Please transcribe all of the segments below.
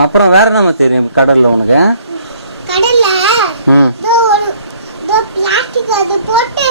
அப்புறம் வேற என்னம்மா தெரியும்? கடல்ல உனக்கு? கடல்ல ஒரு பிளாஸ்டிக் அதை போட்டு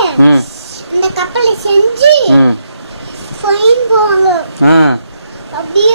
இந்த கப்பலை செஞ்சு ஃபைன் போவாங்க ஆ. அப்படியே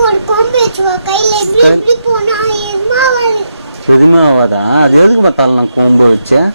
ஒரு கொம்பு வச்சுக்கோ. கையில இப்படி இப்படி போனா எதுமா வரு எதுவுமே ஆகாதா அது எதுக்கு பார்த்தாலும் நான் கொம்பு வச்சேன்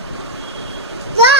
இதோ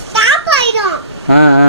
ஸ்டாப் ஆயிடும். ஆ ஆ.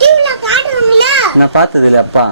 டிவில காட்டுறாங்கல்ல? நான் பார்த்தது இல்லை அப்பா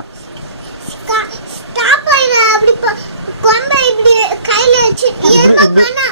ஸ்டாப் ஆயிடும் அப்படி கொம்பை இப்படி கையில வச்சு எதுமா பண்ணா.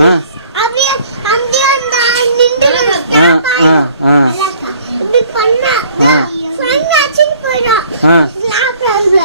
ஆ. அப்படியே அப்படியே அந்த நின்று ஸ்டாப் ஆயிடும். இப்படி பண்ணா ஆ. ஃப்ரெண்ட் அடிச்சுட்டு போயிடும். ஆ. ஸ்டாப் ஆகுது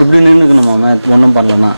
இப்படி நின்றுக்கணுமா ஒன்றும் பண்ணலண்ணா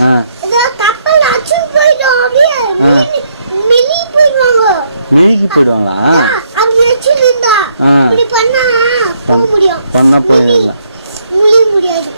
ஆ. இதோ கப்பல் அடிச்சுட்டு போயிடும். அப்படியே ஆ. மினி போயிடுவாங்க. மீதிக்கு போயிடுவாங்களா? ஆ, அப்படி வச்சு நின்றா ஆ. இப்படி பண்ணா போக முடியும். பண்ணா போயிடலாம் முடிய முடியாது.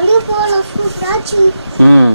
ம் அப்படியே போகலாம் சூப்பரா சின்ன ம்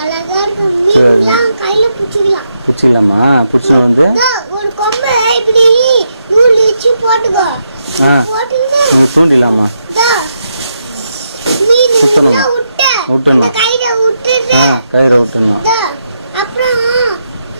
அழகா இருக்கும் மீன்லாம் கையில பிடிச்சிக்கலாம் பிடிச்சிக்கலாமா? பிடிச்சி வந்து? ஒரு கொம்பை இப்படி நூல் வச்சு போட்டுக்கோ. போட்டுட்டு தூண்டிடலாமா? மீன் விட்டு விட்டணும். கையில விட்டுட்டு ஆ கயிறை விட்டுணும் அப்புறம்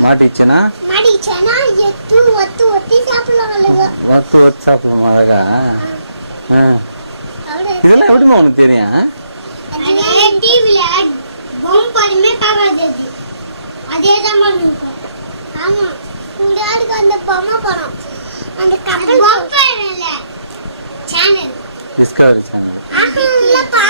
மாட்டிச்சுன்னா மடிச்சேன்னா எத்து ஒத்து ஒத்தி சாப்பிடலாம் அழகா. வத்து வத்து சாப்பிடணும் அழகா. இதெல்லாம் எப்படிமா உனக்கு தெரியும்? அதே டிவில பொம்பாடுமே பார்க்காது அதே. தான் பண்ணிருக்கோம் ஆமா உண்டாடுக்கு அந்த பொம்மை படம். அந்த கப்பல் பொம்மை இல்ல சேனல் டிஸ்கவரி சேனல் ஆஹா இல்லப்பா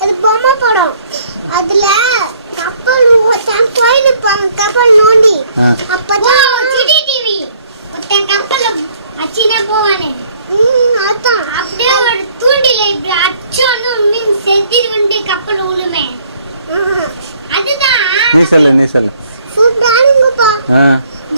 அது பொம்மை படம் அதுல கப்பல் ஒருத்தன் போயிருப்பாங்க கப்பல் நோண்டி ஆ. அப்பதான் சிடி டிவி ஒருத்தன் கப்பல் அச்சினே போவானே ம் அதான் அப்படியே ஒரு தூண்டில இப்படி அச்சோன்னு மீன் செத்திரு வந்து கப்பல் உழுமே அதுதான் நீ சொல்லு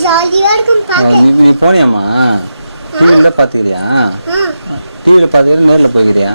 ஜாலியா இருக்கும் பார்க்க நீ டிவியில் டிவியில் நேரில் போய்க்கிறியா.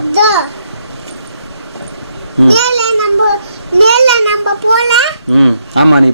நேர்ல நம்ம நேர்ல நம்ம போல. ம். ஆமாம் நீ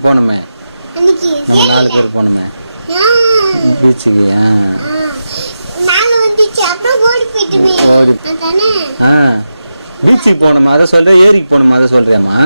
இன்னைக்கு நம்ம நாலு பேர் போனமே. ஆ, பீச்சுக்கு. நாங்க வந்துச்சு. அப்புறம் ஓடி போயிட்டுமே. ஓடி. அதானே? ஆ. பீச்சுக்கு போகணுமா? அதை சொல்ற ஏரிக்கு போகணுமா? அதை சொல்றியாம்மா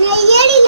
நான் ஏடியில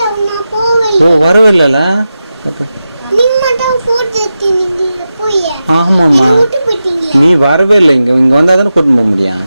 நான் போகல ஓ வரவே இல்லைல்ல நீங்க மட்டும் போட்டு எடுத்து நிக்கல போய் ஆமாம்மா என்ன விட்டு போயிட்டீங்களா? நீ வரவே இல்லை இங்க இங்க வந்தா தானே கூட்டிட்டு போக முடியும்?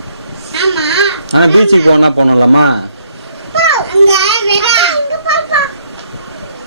ஆமா. ஆனா பீச்சுக்கு போனா போனோம்லம்மா பா, அங்க வேற இங்க பாப்பா.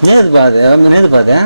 நேது பாது? அவங்க நேது பாது?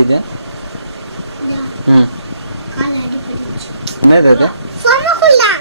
இது. ம். என்னது அது?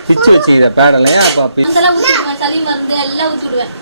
பிச்சு வச்சுக்கிற பேடலையா? அப்பா சளி மருந்து எல்லாம் ஊத்தி விடுவேன்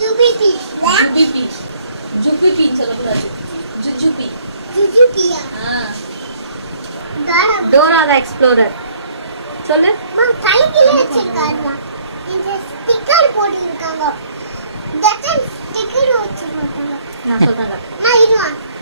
ஜுபிபி ஜுபிபி ஜுபிபின்னு சொல்லக்கூடாது. ஜுஜுபி. ஜுஜுபியா? Dora the explorer. சொல்லு. தலைக்கில வச்சிருக்காருமா இந்த ஸ்டிக்கர் போட்டுருக்காங்க. டக்கன் ஸ்டிக்கர் வச்சிருக்காங்க. நான் சொல்றேன்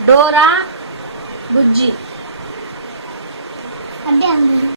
డోరా బుజ్జి.